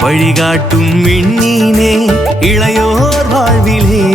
வழிகாட்டும் விண்ணீனே இளையோர் வாழ்விலே.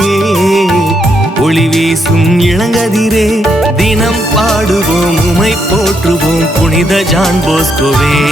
ஒளி வீசும் இளங்கதிரே தினம் பாடுவோம் உமை போற்றுவோம் புனித ஜான் போஸ்கோவே.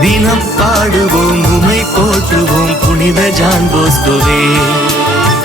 தினம் பாடுவோம் உமை போற்றுவோம் புனித ஜான் போஸ்கோவே.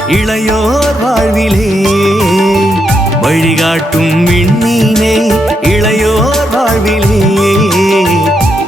இளையோர் வாழ்விலே. வழிகாட்டும் விண்ணீனே இளையோர் வாழ்விலே.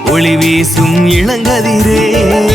ஒளி வீசும் இளங்கதிரே.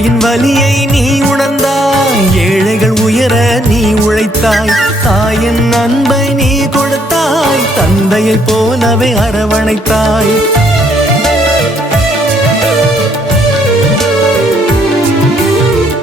ஏழையின் வலியை நீ உணர்ந்தாய். ஏழைகள் உயர நீ உழைத்தாய். தாயின் அன்பை நீ கொடுத்தாய். தந்தையை போலவே அரவணைத்தாய்.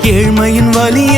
ஏழ்மையின் வலியை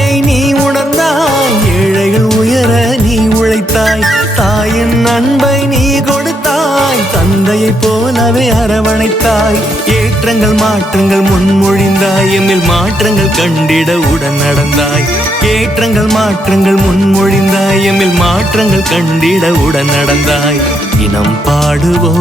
தந்தையைப் போலவே அரவணைத்தாய். ஏற்றங்கள் மாற்றங்கள் முன்மொழிந்தாய். எம்மில் மாற்றங்கள் கண்டிட உடன் நடந்தாய் ஏற்றங்கள் மாற்றங்கள் முன்மொழிந்தாய். எம்மில் மாற்றங்கள் கண்டிட உடன் நடந்தாய் இனம் பாடுவோ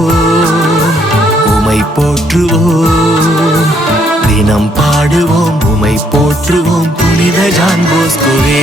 உமை போற்றுவோ. தினம் பாடுவோம் உமை போற்றுவோம். புனித ஜான் போஸ்குவே.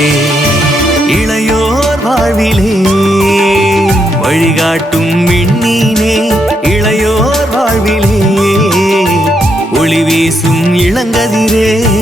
இளையோர் வாழ்விலே வழிகாட்டும் மின்னினே வீசும் இளங்கதிரே.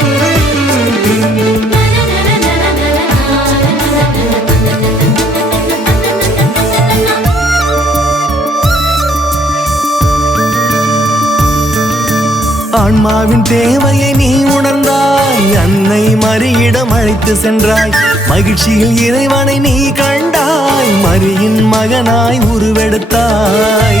ஆன்மாவின் தேவையை நீ உணர்ந்தாய். அன்னை மறியிடம் அழைத்து சென்றாய். மகிழ்ச்சியில் இறைவனை நீ கண்டாய். மரியின் மகனாய் உருவெடுத்தாய்.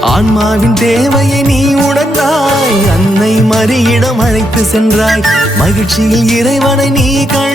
ஆன்மாவின் தேவையை நீ உணர்ந்தாய். அன்னை மறியிடம் அழைத்து சென்றாய். மகிழ்ச்சியில் இறைவனை நீ கண்டாய்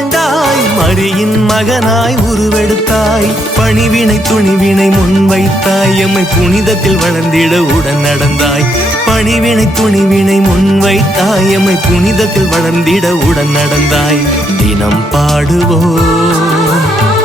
வழியின் மகனாய் உருவெடுத்தாய். பணிவினை துணிவினை முன்வைத்தாய் எம்மை புனிதத்தில் வளர்ந்திட உடன் நடந்தாய். பணிவினை துணிவினை முன்வைத்தாய் எம்மை புனிதத்தில் வளர்ந்திட உடன் நடந்தாய். தினம் பாடுவோ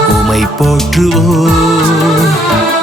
உமை போற்றுவோ.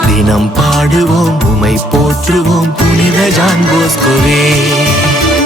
தினம் பாடுவோம் உமை போற்றுவோம். புனித ஜான் போஸ்கோவே.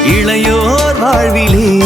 இளையோர் வாழ்விலே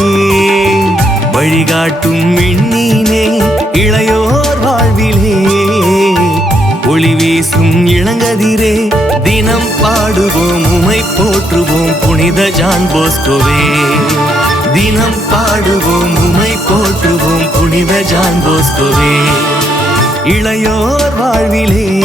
வழிகாட்டும் விண்ணீனே இளையோர் வாழ்விலே. ஒளி வீசும் இளங்கதிரே தினம் பாடுவோம் உமை போற்றுவோம் புனித ஜான் போஸ்கோவே. தினம் பாடுவோம் உமை போற்றுவோம் புனித ஜான் போஸ்கோவே. இளையோர் வாழ்விலே.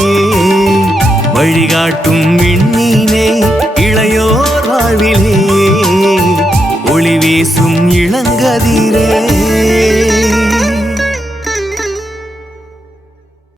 வழிகாட்டும் விண்ணீனே இளையோர் வாழ்விலே. வீசும் இளங்கதிரே.